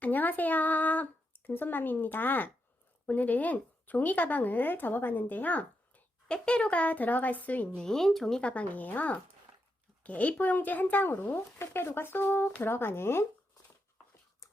안녕하세요. 금손맘입니다. 오늘은 종이 가방을 접어봤는데요. 빼빼로가 들어갈 수 있는 종이 가방이에요. 이렇게 A4 용지 한 장으로 빼빼로가 쏙 들어가는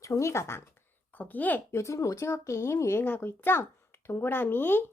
종이 가방. 거기에 요즘 오징어 게임 유행하고 있죠? 동그라미,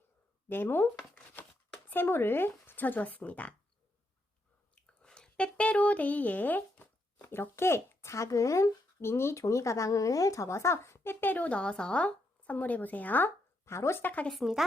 네모, 세모를 붙여주었습니다. 빼빼로 데이에 이렇게 작은 미니 종이 가방을 접어서 빼빼로 넣어서 선물해 보세요. 바로 시작하겠습니다.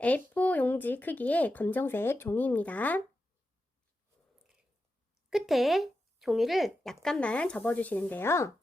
A4 용지 크기의 검정색 종이입니다. 끝에 종이를 약간만 접어주시는데요.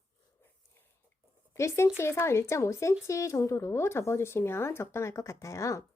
1cm에서 1.5cm 정도로 접어주시면 적당할 것 같아요.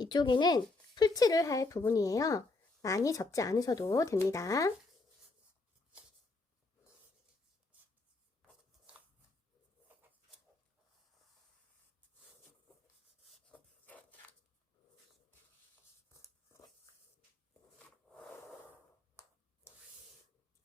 이쪽에는 풀칠을 할 부분이에요. 많이 접지 않으셔도 됩니다.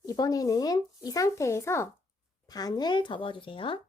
이번에는 이 상태에서 반을 접어주세요.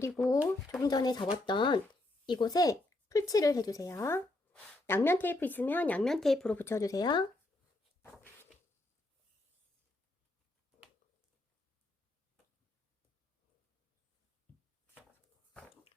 그리고 조금 전에 접었던 이곳에 풀칠을 해주세요. 양면 테이프 있으면 양면 테이프로 붙여주세요.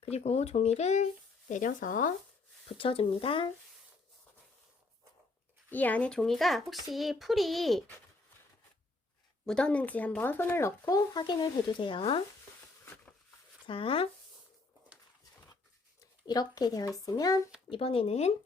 그리고 종이를 내려서 붙여줍니다. 이 안에 종이가 혹시 풀이 묻었는지 한번 손을 넣고 확인을 해주세요. 자, 이렇게 되어 있으면 이번에는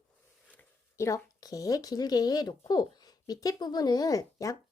이렇게 길게 놓고 밑에 부분을 약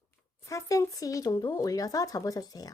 4cm 정도 올려서 접으셔 주세요.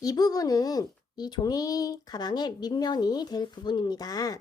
이 부분은 이 종이 가방의 밑면이 될 부분입니다.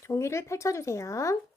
종이를 펼쳐주세요.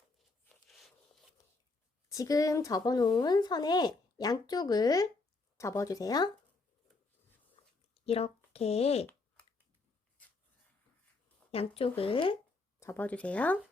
지금 접어놓은 선에 양쪽을 접어주세요. 이렇게 양쪽을 접어주세요.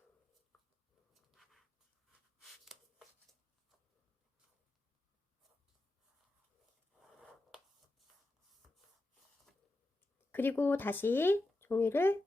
그리고 다시 종이를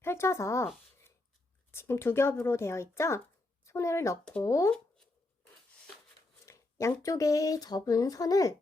펼쳐서 지금 두 겹으로 되어 있죠? 손을 넣고 양쪽에 접은 선을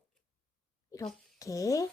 이렇게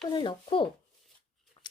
손을 넣고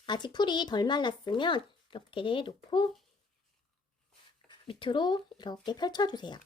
아직 풀이 덜 말랐으면 이렇게 놓고 밑으로 이렇게 펼쳐주세요.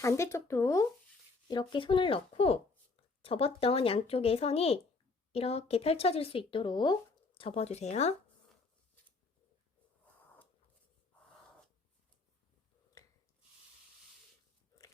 반대쪽도 이렇게 손을 넣고 접었던 양쪽의 선이 이렇게 펼쳐질 수 있도록 접어주세요.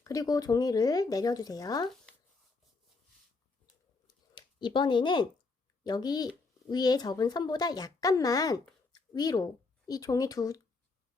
그리고 종이를 내려주세요. 이번에는 여기 위에 접은 선보다 약간만 위로 이 종이 두,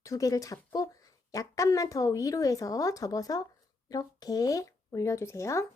두 개를 잡고 약간만 더 위로 해서 접어서 이렇게 올려주세요.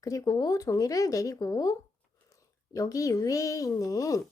그리고 종이를 내리고 여기 위에 있는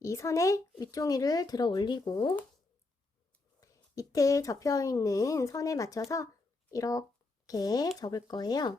이 선에 윗종이를 들어 올리고 밑에 접혀 있는 선에 맞춰서 이렇게 접을 거예요.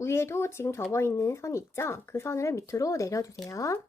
위에도 지금 접어 있는 선이 있죠? 그 선을 밑으로 내려주세요.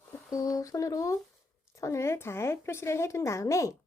꾹꾹 손으로 선을 잘 표시를 해둔 다음에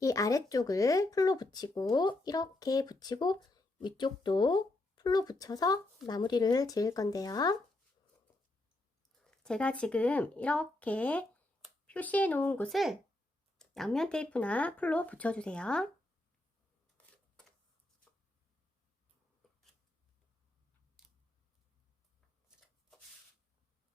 이 아래쪽을 풀로 붙이고 이렇게 붙이고 위쪽도 풀로 붙여서 마무리를 지을 건데요. 제가 지금 이렇게 표시해 놓은 곳을 양면 테이프나 풀로 붙여주세요.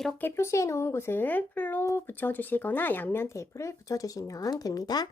이렇게 표시해 놓은 곳을 풀로 붙여주시거나 양면 테이프를 붙여주시면 됩니다.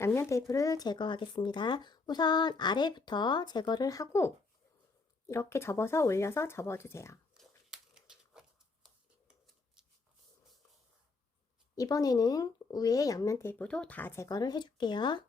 양면 테이프를 제거하겠습니다. 우선 아래부터 제거를 하고 이렇게 접어서 올려서 접어주세요. 이번에는 위에 양면 테이프도 다 제거를 해줄게요.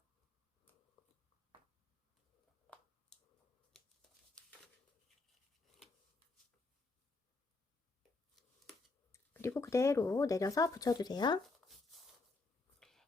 그리고 그대로 내려서 붙여주세요.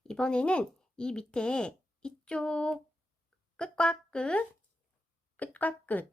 이번에는 이 밑에 이쪽 끝과 끝, 끝과 끝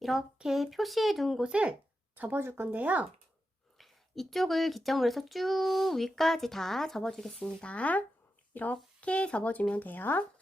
이렇게 표시해 둔 곳을 접어줄 건데요. 이쪽을 기점으로 해서 쭉 위까지 다 접어주겠습니다. 이렇게 접어주면 돼요.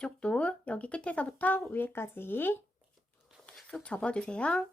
이쪽도 여기 끝에서부터 위에까지 쭉 접어주세요.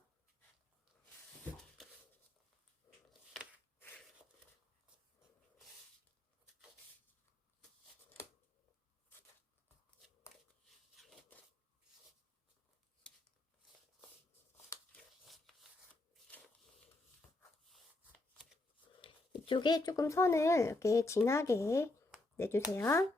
이쪽에 조금 선을 이렇게 진하게 내주세요.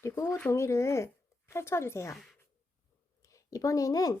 그리고 종이를 펼쳐주세요. 이번에는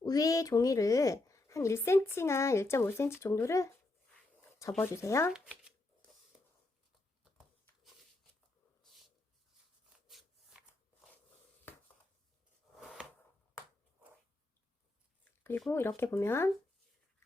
위에 종이를 한 1cm나 1.5cm 정도를 접어주세요. 그리고 이렇게 보면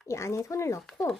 이 안에 손을 넣고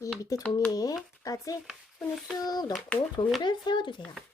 이 밑에 종이에까지 손을 쑥 넣고 종이를 세워주세요.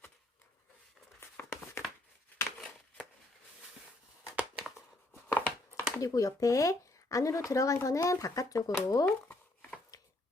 그리고 옆에 안으로 들어간 선은 바깥쪽으로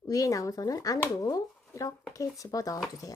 위에 나온 선은 안으로 이렇게 집어 넣어 주세요.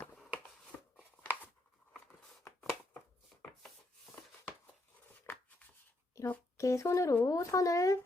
이렇게 손으로 선을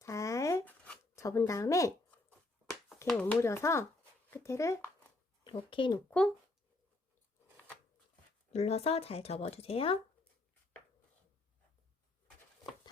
잘 접은 다음에 이렇게 오므려서 끝에를 이렇게 놓고 눌러서 잘 접어주세요.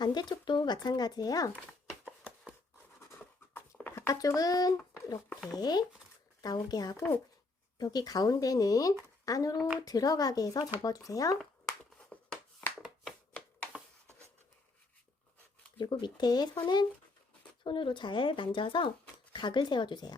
반대쪽도 마찬가지예요. 바깥쪽은 이렇게 나오게 하고 여기 가운데는 안으로 들어가게 해서 접어주세요. 그리고 밑에 선은 손으로 잘 만져서 각을 세워주세요.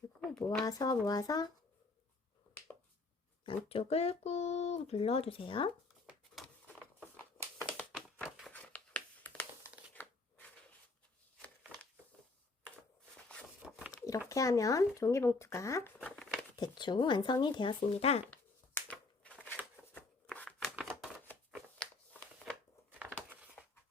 그리고 모아서 모아서 양쪽을 꾹 눌러주세요. 이렇게 하면 종이봉투가 대충 완성이 되었습니다.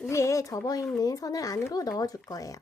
위에 접어있는 선을 안으로 넣어줄 거예요.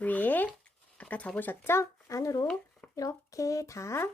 위에 아까 접으셨죠? 안으로 이렇게 다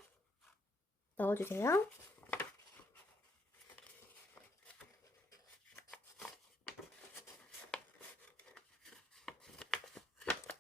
넣어주세요.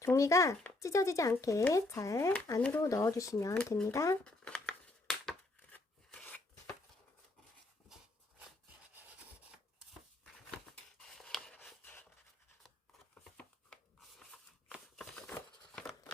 종이가 찢어지지 않게 잘 안으로 넣어주시면 됩니다.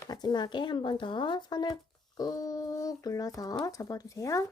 마지막에 한 번 더 선을 꾹 눌러서 접어주세요.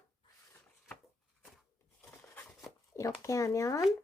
이렇게 하면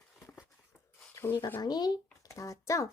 종이 가방이 나왔죠?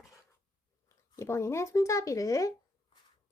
이번에는 손잡이를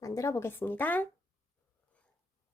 만들어 보겠습니다.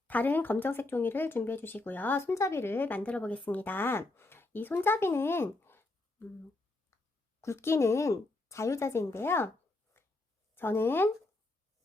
다른 검정색 종이를 준비해 주시고요. 손잡이를 만들어 보겠습니다. 이 손잡이는 음, 굵기는 자유자재인데요. 저는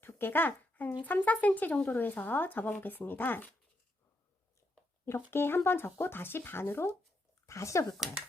두께가 한 3, 4cm 정도로 해서 접어 보겠습니다. 이렇게 한번 접고 다시 반으로 다시 접을 거예요.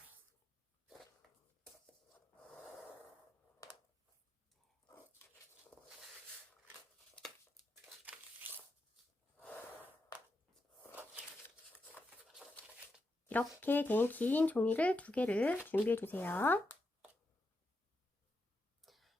이렇게 된 긴 종이를 두 개를 준비해 주세요.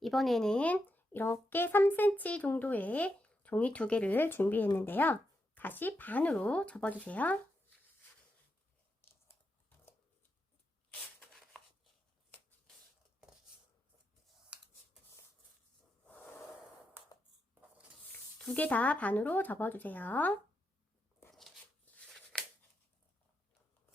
이번에는 이렇게 3cm 정도의 종이 두 개를 준비했는데요. 다시 반으로 접어주세요. 두 개 다 반으로 접어주세요.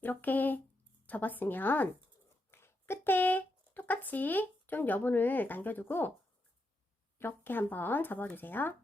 이렇게 접었으면 끝에 똑같이 좀 여분을 남겨두고 이렇게 한번 접어주세요.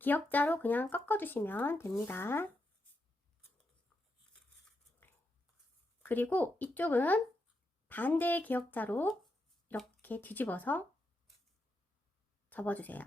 기역자로 그냥 꺾어주시면 됩니다. 그리고 이쪽은 반대 기역자로 이렇게 뒤집어서 접어주세요.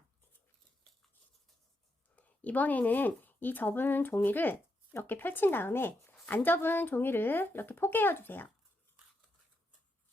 이번에는 이 접은 종이를 이렇게 펼친 다음에 안 접은 종이를 이렇게 포개어 주세요.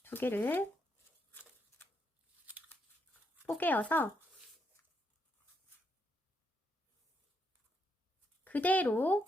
두 개를 포개어서 그대로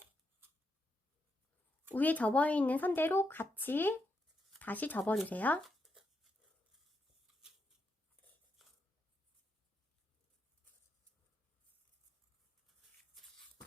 위에 접어 있는 선대로 같이 다시 접어 주세요.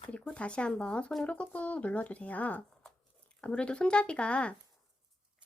그리고 다시 한번 손으로 꾹꾹 눌러주세요. 아무래도 손잡이가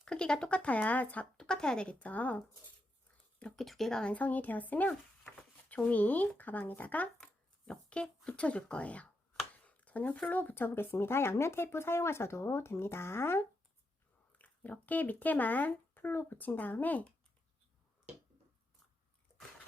크기가 똑같아야 잡, 똑같아야 되겠죠. 이렇게 두 개가 완성이 되었으면 종이 가방에다가 이렇게 붙여줄 거예요. 저는 풀로 붙여보겠습니다. 양면 테이프 사용하셔도 됩니다. 이렇게 밑에만 풀로 붙인 다음에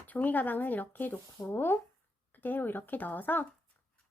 종이 가방을 이렇게 놓고 그대로 이렇게 넣어서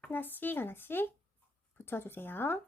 하나씩 하나씩 붙여주세요.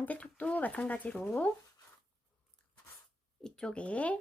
반대쪽도 마찬가지로 이쪽에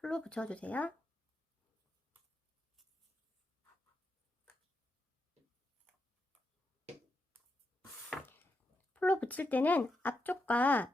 풀로 붙여주세요. 풀로 붙일 때는 앞쪽과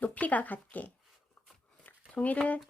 높이가 같게 종이를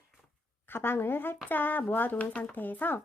가방을 살짝 모아놓은 상태에서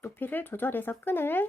높이를 조절해서 끈을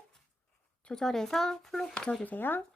조절해서 풀로 붙여주세요.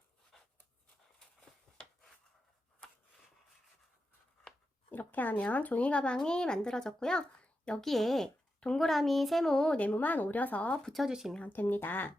이렇게 하면 종이 가방이 만들어졌고요. 여기에 동그라미 세모 네모만 오려서 붙여주시면 됩니다.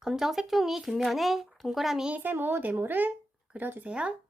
검정색 종이 뒷면에 동그라미 세모 네모를 그려주세요.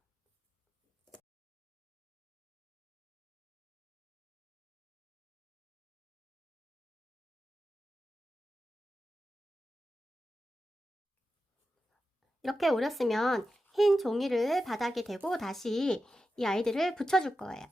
이렇게 오렸으면 흰 종이를 바닥에 대고 다시 이 아이들을 붙여줄 거예요.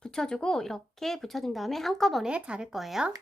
붙여주고 이렇게 붙여준 다음에 한꺼번에 자를 거예요.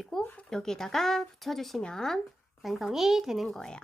그리고 여기에다가 붙여주시면 완성이 되는 거예요.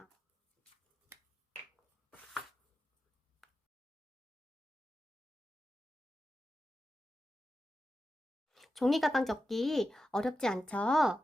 종이 가방 접기 어렵지 않죠?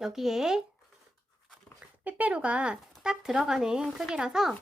여기에 빼빼로가 딱 들어가는 크기라서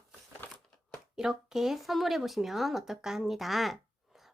이렇게 선물해 보시면 어떨까 합니다.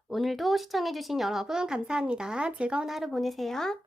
오늘도 시청해주신 여러분 감사합니다. 즐거운 하루 보내세요.